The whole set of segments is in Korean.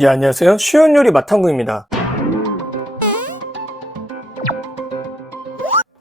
예, 안녕하세요. 쉬운 요리 맛탐구입니다.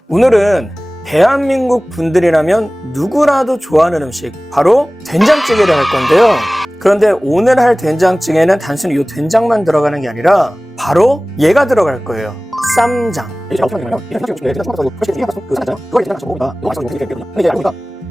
오늘은 대한민국 분들이라면 누구라도 좋아하는 음식, 바로 된장찌개를 할 건데요. 그런데 오늘 할 된장찌개는 단순히 이 된장만 들어가는 게 아니라 바로 얘가 들어갈 거예요. 쌈장.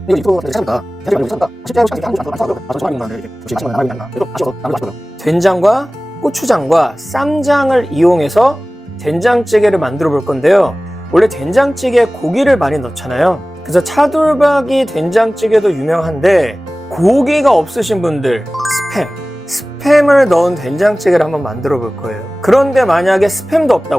이게 먹으니까 이거 유튜브 괜찮다 대장이 말고 괜찮다 실제로 시간이 한국 안 좋아하거든 아, 저 좋아하는 건데 이렇게 혹시 맛있는 거 나는 그래도 아쉬워서 나도 맛있거든 된장과 고추장과 쌈장을 이용해서 된장찌개를 만들어 볼 건데요. 원래 된장찌개에 고기를 많이 넣잖아요. 그래서 차돌박이 된장찌개도 유명한데 고기가 없으신 분들 스팸 스팸을 넣은 된장찌개를 한번 만들어 볼 거예요. 그런데 만약에 스팸도 없다,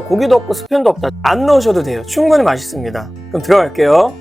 고기도 없고 스팸도 없다, 안 넣으셔도 돼요. 충분히 맛있습니다. 그럼 들어갈게요.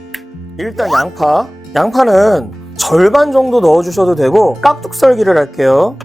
일단 양파. 양파는 절반 정도 넣어주셔도 되고 깍둑 썰기를 할게요.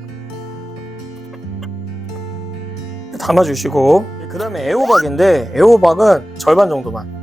담아주시고. 그 다음에 애호박인데 애호박은 절반 정도만.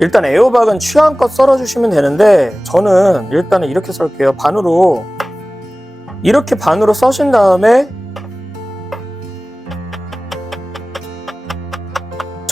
일단 애호박은 취향껏 썰어주시면 되는데 저는 일단은 이렇게 썰게요. 반으로. 이렇게 반으로 써신 다음에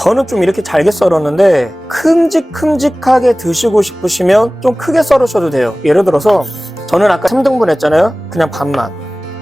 저는 좀 이렇게 잘게 썰었는데 큼직큼직하게 드시고 싶으시면 좀 크게 썰으셔도 돼요. 예를 들어서 저는 아까 3등분 했잖아요. 그냥 반만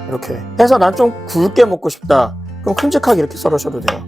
이렇게 해서 난 좀 굵게 먹고 싶다. 그럼 큼직하게 이렇게 썰으셔도 돼요.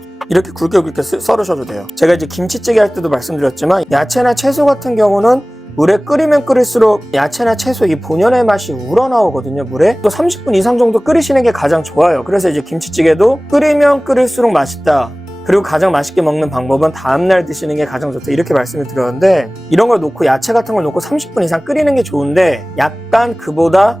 이렇게 굵게 굵게 쓰- 썰으셔도 돼요. 제가 이제 김치찌개 할 때도 말씀드렸지만 야채나 채소 같은 경우는 물에 끓이면 끓일수록 야채나 채소 이 본연의 맛이 우러나오거든요 물에. 또 30분 이상 정도 끓이시는 게 가장 좋아요. 그래서 이제 김치찌개도 끓이면 끓일수록 맛있다 그리고 가장 맛있게 먹는 방법은 다음날 드시는 게 가장 좋다 이렇게 말씀을 드렸는데 이런 걸 놓고 야채 같은 걸 놓고 30분 이상 끓이는 게 좋은데 약간 그보다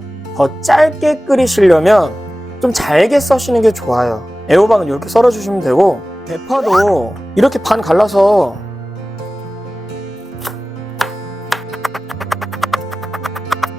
더 짧게 끓이시려면 좀 잘게 써시는 게 좋아요. 애호박은 이렇게 썰어주시면 되고 대파도 이렇게 반 갈라서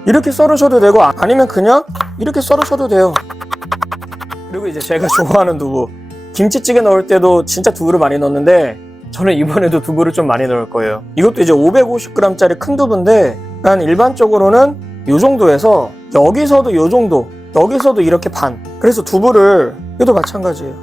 이렇게 썰으셔도 되고 아- 아니면 그냥 이렇게 썰으셔도 돼요. 그리고 이제 제가 좋아하는 두부 김치찌개 넣을 때도 진짜 두부를 많이 넣는데 저는 이번에도 두부를 좀 많이 넣을 거예요. 이것도 이제 550g짜리 큰 두부인데 난 일반적으로는 이 정도에서 여기서도 이 정도 여기서도 이렇게 반. 그래서 두부를 얘도 마찬가지예요.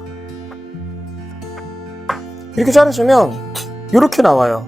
이렇게 자르시면 이렇게 나와요.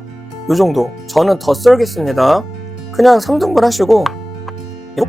이 정도. 저는 더 썰겠습니다. 그냥 3등분 하시고 요.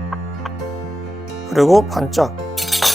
그리고 반짝.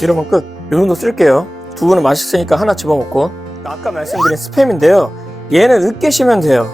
이러면 끝. 이 정도 쓸게요 두부는 맛있으니까 하나 집어먹고 아까 말씀드린 스팸인데요 얘는 으깨시면 돼요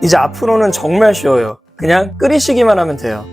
이제 앞으로는 정말 쉬워요. 그냥 끓이시기만 하면 돼요.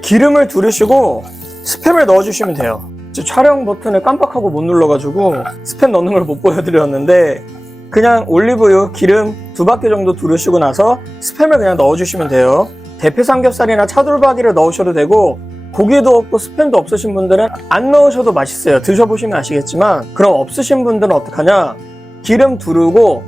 기름을 두르시고 스팸을 넣어주시면 돼요. 촬영 버튼을 깜빡하고 못 눌러가지고 스팸 넣는 걸 못 보여드렸는데 그냥 올리브유 기름 두 바퀴 정도 두르시고 나서 스팸을 그냥 넣어주시면 돼요. 대패 삼겹살이나 차돌박이를 넣으셔도 되고 고기도 없고 스팸도 없으신 분들은 안 넣으셔도 맛있어요. 드셔보시면 아시겠지만 그럼 없으신 분들은 어떡하냐? 기름 두르고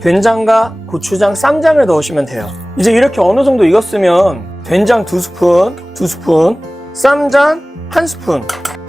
된장과 고추장, 쌈장을 넣으시면 돼요. 이제 이렇게 어느 정도 익었으면 된장 두 스푼, 두 스푼, 쌈장 한 스푼,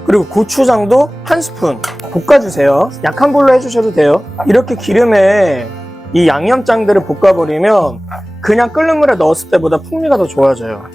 그리고 고추장도 한 스푼 볶아주세요. 약한 불로 해주셔도 돼요. 이렇게 기름에 이 양념장들을 볶아버리면 그냥 끓는 물에 넣었을 때보다 풍미가 더 좋아져요.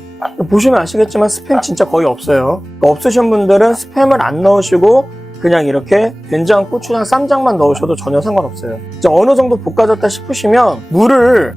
보시면 아시겠지만 스팸 진짜 거의 없어요. 그러니까 없으신 분들은 스팸을 안 넣으시고 그냥 이렇게 된장, 고추장, 쌈장만 넣으셔도 전혀 상관없어요. 이제 어느 정도 볶아졌다 싶으시면 물을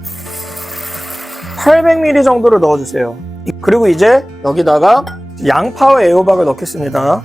800ml 정도를 넣어주세요. 그리고 이제 여기다가 양파와 애호박을 넣겠습니다.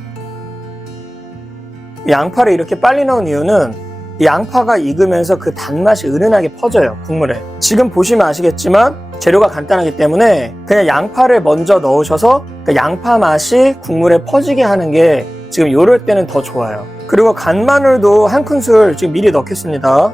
양파를 이렇게 빨리 넣은 이유는 이 양파가 익으면서 그 단맛이 은은하게 퍼져요, 국물에. 지금 보시면 아시겠지만 재료가 간단하기 때문에 그냥 양파를 먼저 넣으셔서 그 양파 맛이 국물에 퍼지게 하는 게 지금 요럴 때는 더 좋아요. 그리고 간마늘도 한 큰술 지금 미리 넣겠습니다.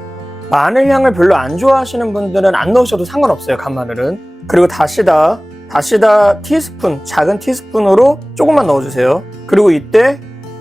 마늘 향을 별로 안 좋아하시는 분들은 안 넣으셔도 상관없어요, 간마늘은. 그리고 다시다, 다시다 티스푼, 작은 티스푼으로 조금만 넣어주세요. 그리고 이때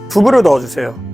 두부를 넣어주세요.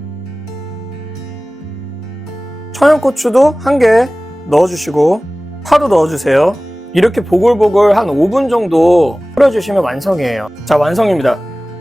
청양고추도 한 개 넣어주시고 파도 넣어주세요. 이렇게 보글보글 한 5분 정도 끓여주시면 완성이에요. 자, 완성입니다.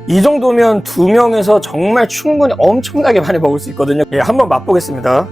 이 정도면 두 명에서 정말 충분히 엄청나게 많이 먹을 수 있거든요. 예, 한번 맛보겠습니다.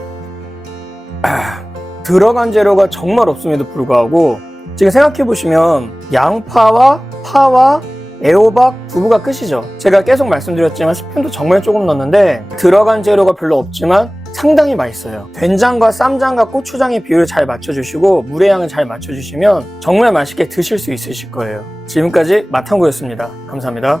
아, 들어간 재료가 정말 없음에도 불구하고 지금 생각해 보시면 양파와 파와 애호박, 두부가 끝이죠. 제가 계속 말씀드렸지만 스팸도 정말 조금 넣었는데 들어간 재료가 별로 없지만 상당히 맛있어요. 된장과 쌈장과 고추장의 비율을 잘 맞춰주시고 물의 양을 잘 맞춰주시면 정말 맛있게 드실 수 있으실 거예요. 지금까지 마탕구였습니다. 감사합니다.